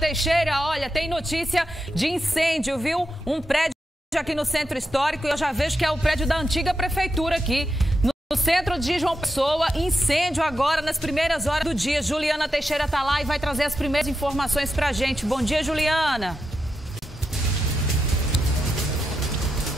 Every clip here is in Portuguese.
Teixeira, olha, tem notícia de incêndio, viu? Um prédio aqui no centro histórico e eu já vejo que é o prédio da antiga prefeitura aqui. No centro de João Pessoa, incêndio agora nas primeiras horas do dia. Juliana Teixeira está lá e vai trazer as primeiras informações para a gente. Bom dia, Juliana.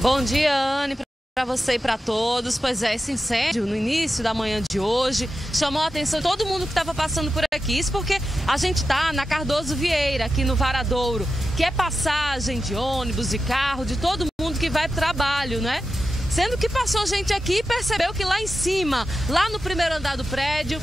Bom dia, Anne para você e para todos. Pois é, esse incêndio no início da manhã de hoje chamou a atenção de todo mundo que estava passando por aqui. Isso porque a gente está na Cardoso Vieira, aqui no Varadouro, que é passagem de ônibus, de carro, de todo mundo que vai para trabalho, né? Sendo que passou gente aqui e percebeu que lá em cima, lá no primeiro andar do prédio,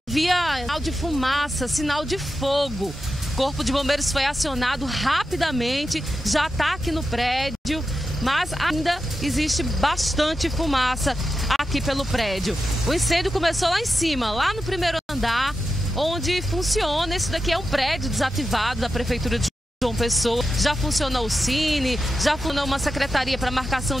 havia sinal de fumaça, sinal de fogo. O Corpo de Bombeiros foi acionado rapidamente, já está aqui no prédio mas ainda existe bastante fumaça aqui pelo prédio. O incêndio começou lá em cima, lá no primeiro andar, onde funciona. Esse daqui é um prédio desativado da Prefeitura de João Pessoa. Já funcionou o Cine, já funcionou uma secretaria para marcação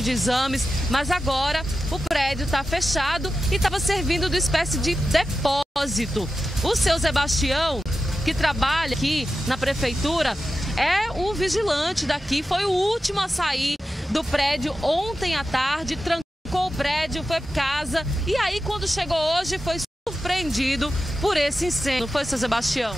de exames, mas agora o prédio está fechado e estava servindo de espécie de depósito. O seu Sebastião, que trabalha aqui na prefeitura, é o vigilante daqui, foi o último a sair do prédio ontem à tarde, trancou o prédio, foi para casa e aí quando chegou hoje foi surpreendido por esse incêndio. Foi, seu Sebastião?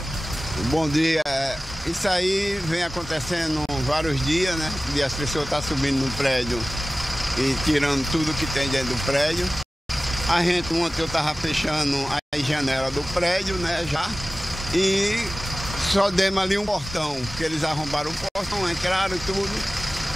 Bom dia. É, isso aí vem acontecendo vários dias, né? E as pessoas estão tá subindo no prédio e tirando tudo que tem dentro do prédio. A gente ontem eu estava fechando a janela do prédio, né? Já. E só demos ali um portão, que eles arrombaram o portão, entraram e tudo.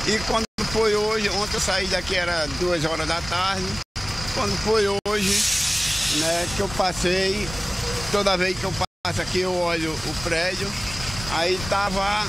E quando foi hoje, ontem eu saí daqui era duas horas da tarde. Quando foi hoje, né, que eu passei, toda vez que eu passo aqui eu olho o prédio, aí tava.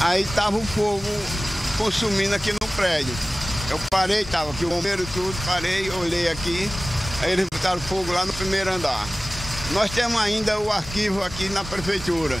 Aí tava o fogo consumindo aqui no prédio. Eu parei, tava aqui o bombeiro tudo, parei, olhei aqui, aí eles botaram fogo lá no primeiro andar. Nós temos ainda o arquivo aqui na prefeitura,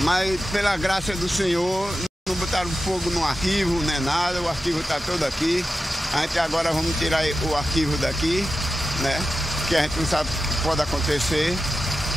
mas pela graça do Senhor não botaram fogo no arquivo, nem nada, o arquivo está todo aqui. A gente agora vamos tirar o arquivo daqui, né? Que a gente não sabe o que pode acontecer.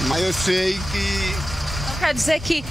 Mas eu sei que. Então quer dizer que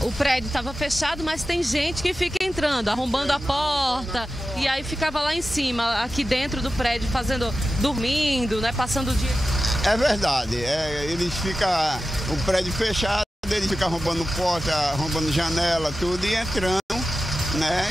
o prédio estava fechado, mas tem gente que fica entrando, arrombando a porta, e aí ficava lá em cima, aqui dentro do prédio, fazendo, dormindo, né? Passando o dia. É verdade, é, eles ficam. O prédio fechado dele ficar roubando porta, roubando janela, tudo, e entrando, né?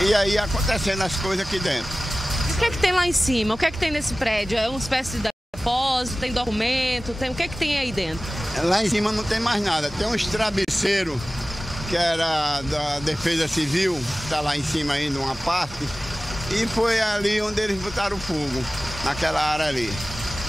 E, e aí acontecendo as coisas aqui dentro. O que é que tem lá em cima? O que é que tem nesse prédio? É uma espécie de depósito, tem documento, tem o que é que tem aí dentro? Lá em cima não tem mais nada. Tem uns travesseiros que era da Defesa Civil, está lá em cima ainda uma parte, e foi ali onde eles botaram fogo, naquela área ali.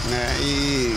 Né? E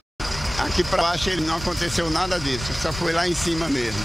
Aqui para baixo ele não aconteceu nada disso, só foi lá em cima mesmo.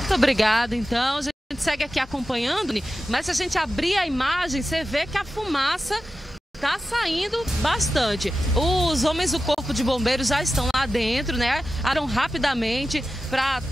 Muito obrigada, então. A gente segue aqui acompanhando, mas se a gente abrir a imagem, você vê que a fumaça está saindo bastante. Os homens do Corpo de Bombeiros já estão lá dentro, né? Aram rapidamente para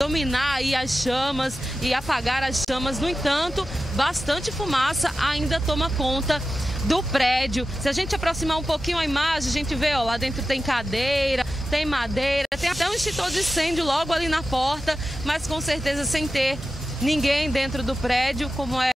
dominar aí as chamas e apagar as chamas. No entanto, bastante fumaça ainda toma conta do prédio. Se a gente aproximar um pouquinho a imagem, a gente vê, ó, lá dentro tem cadeira, tem madeira, tem até um extintor de incêndio logo ali na porta, mas com certeza sem ter ninguém dentro do prédio, como é,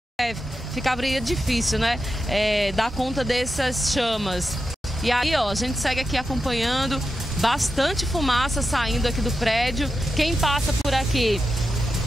ficaria difícil, né? É, dar conta dessas chamas. E aí, ó, a gente segue aqui acompanhando bastante fumaça saindo aqui do prédio. Quem passa por aqui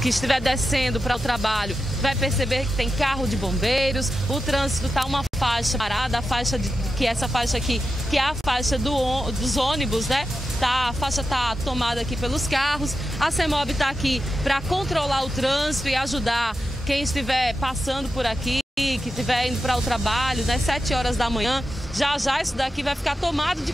que estiver descendo para o trabalho vai perceber que tem carro de bombeiros, o trânsito está uma faixa parada, a faixa de, que essa faixa aqui, que é a faixa do, dos ônibus, né? Tá, a faixa está tomada aqui pelos carros. A CEMOB está aqui para controlar o trânsito e ajudar quem estiver passando por aqui que estiver indo para o trabalho, né, 7 horas da manhã, já já isso daqui vai ficar tomado de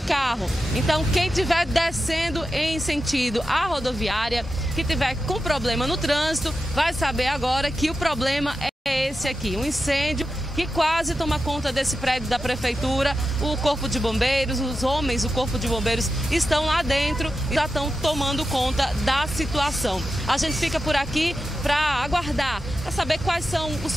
carro. Então, quem estiver descendo em sentido à rodoviária, que tiver com problema no trânsito, vai saber agora que o problema é esse aqui, um incêndio que quase toma conta desse prédio da prefeitura. O corpo de bombeiros, os homens, o corpo de bombeiros estão lá dentro e já estão tomando conta da situação. A gente fica por aqui para aguardar, para saber quais são os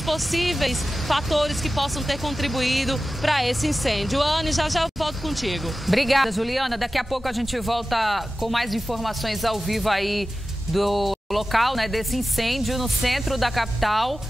possíveis fatores que possam ter contribuído para esse incêndio. Anne, já já eu volto contigo. Obrigada, Juliana. Daqui a pouco a gente volta com mais informações ao vivo aí do local, né, desse incêndio no centro da capital.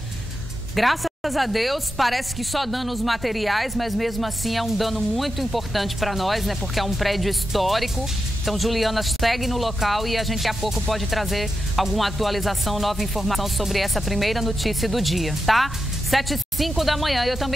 Graças a Deus, parece que só danos materiais, mas mesmo assim é um dano muito importante para nós, né? Porque é um prédio histórico. Então, Juliana segue no local e a gente a pouco pode trazer alguma atualização, nova informação sobre essa primeira notícia do dia, tá? Sete e cinco da manhã. Eu também